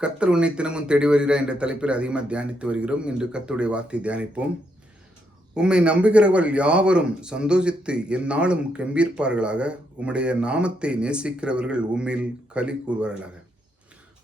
கத்தர் உன்னை தினமும் தேடி வருகிறார் என்ற தலைப்பில் அதிகமாக தியானித்து வருகிறோம். இன்று கத்தருடைய வார்த்தை தியானிப்போம். உம்மை நம்புகிறவர்கள் யாவரும் சந்தோஷித்து எந்நாளும் கம்பீர்ப்பார்களாக உம்முடைய நாமத்தை நேசிக்கிறவர்கள் உம்மில் களி கூறுவார்களாக.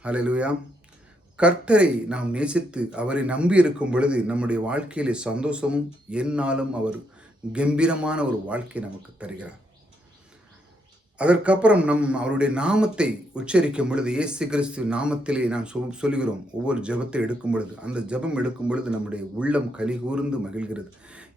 ஹalleluya கர்த்தரை நாம் நேசித்து அவரை நம்பி இருக்கும் பொழுது நம்முடைய வாழ்க்கையிலே சந்தோஷமும் எந்நாளும் அவர் கம்பீரமான ஒரு வாழ்க்கை நமக்கு தருகிறார். அதற்கப்புறம் நம் அவருடைய நாமத்தை உச்சரிக்கும் பொழுது இயேசு கிறிஸ்து நாமத்திலே நாம் சொல்கிறோம் ஒவ்வொரு ஜெபத்தை எடுக்கும் பொழுது அந்த ஜெபம் எடுக்கும் பொழுது நம்முடைய உள்ளம் கலிகூர்ந்து மகிழ்கிறது.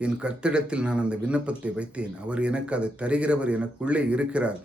என் கத்திடத்தில் நான் அந்த விண்ணப்பத்தை வைத்தேன். அவர் எனக்கு அதை தருகிறவர் எனக்குள்ளே இருக்கிறார்.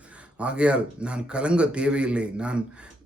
ஆகையால் நான் கலங்க தேவையில்லை. நான்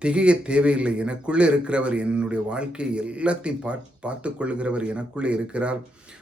திகைய தேவையில்லை. எனக்குள்ளே இருக்கிறவர் என்னுடைய வாழ்க்கையை எல்லாத்தையும் பா பார்த்து கொள்ளுகிறவர் எனக்குள்ளே இருக்கிறார்.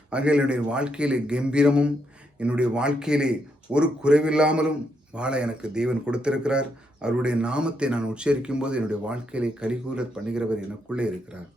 ஆகையால் என்னுடைய வாழ்க்கையிலே கம்பீரமும் என்னுடைய வாழ்க்கையிலே ஒரு குறைவில்லாமலும் வாழ எனக்கு தேவன் கொடுத்திருக்கிறார். அவருடைய நாமத்தை நான் உச்சரிக்கும் போது என்னுடைய வாழ்க்கையிலே கலிகூர பண்ணுகிறவர் எனக்குள்ளே இருக்கிறார்.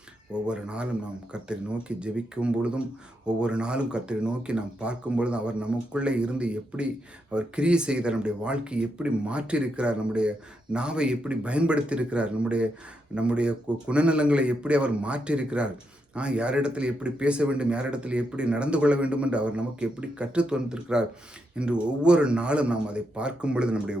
ஒவ்வொரு நாளும் நாம் கர்த்தரை நோக்கி ஜெபிக்கும் பொழுதும் ஒவ்வொரு நாளும் கர்த்தரை நோக்கி நாம் பார்க்கும் பொழுதும் அவர் நமக்குள்ளே இருந்து எப்படி அவர் கிரியை செய்தார் நம்முடைய வாழ்க்கையை எப்படி மாற்றியிருக்கிறார் நம்முடைய நாவை எப்படி பயன்படுத்தியிருக்கிறார் நம்முடைய நம்முடைய கு- குணநலங்களை எப்படி அவர் மாற்றியிருக்கிறார் யாரிடத்தில் எப்படி பேச வேண்டும் யாரிடத்தில் எப்படி நடந்து கொள்ள வேண்டும் என்று அவர் நமக்கு எப்படி கற்றுத் தந்திருக்கிறார் என்று ஒவ்வொரு நாளும் நாம் அதை பார்க்கும் பொழுது நம்முடைய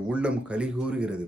உள்ளம் கலிகூறுகிறது.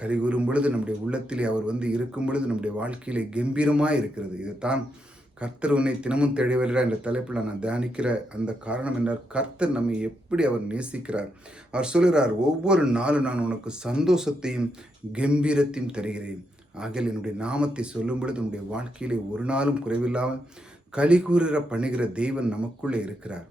கலிகூறும் பொழுது நம்முடைய உள்ளத்திலே அவர் வந்து இருக்கும் பொழுது நம்முடைய வாழ்க்கையிலே கம்பீரமாக இருக்கிறது. இதைத்தான் கர்த்தர் உன்னை தினமும் தேடி வருகிறார் என்ற தலைப்பில் நான் தியானிக்கிற அந்த காரணம் என்றால் கர்த்தர் நம்மை எப்படி அவர் நேசிக்கிறார். அவர் சொல்கிறார் ஒவ்வொரு நாளும் நான் உனக்கு சந்தோஷத்தையும் கம்பீரத்தையும் தருகிறேன். ஆகிய என்னுடைய நாமத்தை சொல்லும் பொழுது உன்னுடைய வாழ்க்கையிலே ஒரு நாளும் குறைவில்லாமல் களி கூறுகிற பண்ணுகிற தெய்வன் நமக்குள்ளே இருக்கிறார்.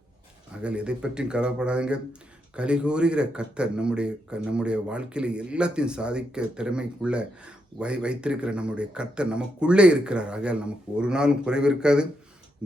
ஆகல் எதை பற்றியும் கவலைப்படாதுங்க. களி கூறுகிற கத்தர் நம்முடைய க- நம்முடைய வாழ்க்கையில எல்லாத்தையும் சாதிக்க திறமைக்குள்ள வை வைத்திருக்கிற நம்முடைய கர்த்தர் நமக்குள்ளே இருக்கிறார். ஆகையால் நமக்கு ஒரு நாளும் குறைவு இருக்காது.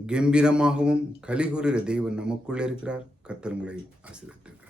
கம்பீரமாகவும் களி கூறுகிற தெய்வன் நமக்குள்ளே இருக்கிறார். கர்த்தர் உங்களை ஆசீர்வதித்திருக்கிறார்.